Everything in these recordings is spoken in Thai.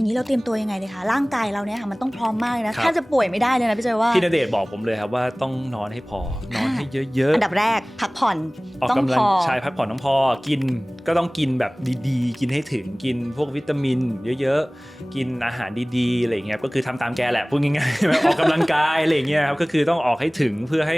อย่างนี้เราเตรียมตัวยังไงเลยคะร่างกายเราเนี่ยค่ะมันต้องพร้อมมากเลยนะครับถ้าจะป่วยไม่ได้เลยนะพี่จอยว่าพี่ณเดชน์บอกผมเลยครับว่าต้องนอนให้พอ นอนให้เยอะอันดับแรกพักผ่อนๆออกต้องกำลัพงอใช้พักผ่อนต้องพอกินก็ต้องกินแบบดีๆ กินให้ถึงกินพวกวิตามิน เยอะๆ กินอาหารดีๆอะไรอย่างเงี้ยก็คือทำตามแกแหละพูดง่ายๆแบบออกกำลังกายอะไรอย่างเงี้ยครับก็คือต้องออกให้ถึงเพื่อให้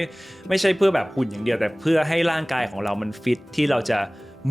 ไม่ใช่เพื่อแบบหุ่นอย่างเดียว แต่เพื่อให้ร่างกายของเรามันฟิตที่เราจะ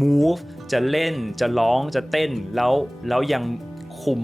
move จะเล่นจะร้องจะเต้นแล้วแล้วยัง คุม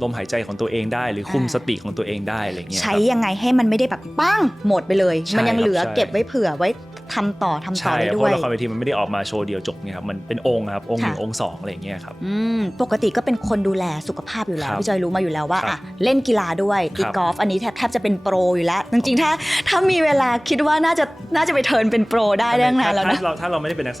ลมหายใจของตัวเองได้ หรือคุมอ่าสติของตัวเองได้อะไรอย่างเงี้ยคใช้รับยังไงให้มันไม่ได้แบบปั้งหมดไปเลยใช่มันยังเหลือครับใช่เก็บไว้เผื่อไว้ทำต่อทำต่อใช่ได้เพด้ราะวยละครเวทีมันไม่ได้ออกมาโชว์เดียวจบไงครับมันเป็นองค์ครับองค์หนึ่งค่ะองค์สองอะไรอย่างเงี้ยครับอืมปกติก็เป็นคนดูแลสุขภาพอยู่แล้วครับพี่จอยรู้มาอยู่แล้วว่าครับอะเล่นกีฬาด้วยตีครับกอล์ฟอันนี้แทบแทบจะเป็นโปรอยู่แล้ว จริงๆถ้าถ้ามีเวลาคิดว่าน่าจะน่าจะไปเทิร์นเป็นโปรได้เรื่องนั้นแล้วนะถ้าเราถ้าเราไม่ได้เป็นนักแ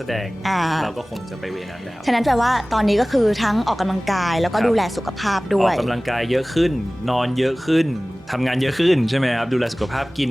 สดงอ่าเราก็คงจะไปเวนั้นแล้วฉะนั้นแปลว่าตอนนี้ก็คือทั้งออกกำลังกายแล้วก็ครับดูแลสุขภาพด้อวอยกกำลังกายเยอะขึ้น นอนเยอะขึ้นทำงานเยอะขึ้นใช่ไหมครับดูแลสุขภาพกิน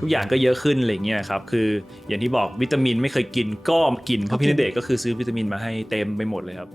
ทุกอย่างก็เยอะขึ้นอะไรเงี้ยครับคืออย่างที่บอกวิตามินไม่เคยกินก็กินเพราะพี่นเดชก็คือซื้อวิตามินมาให้เต็มไปหมดเลยครับ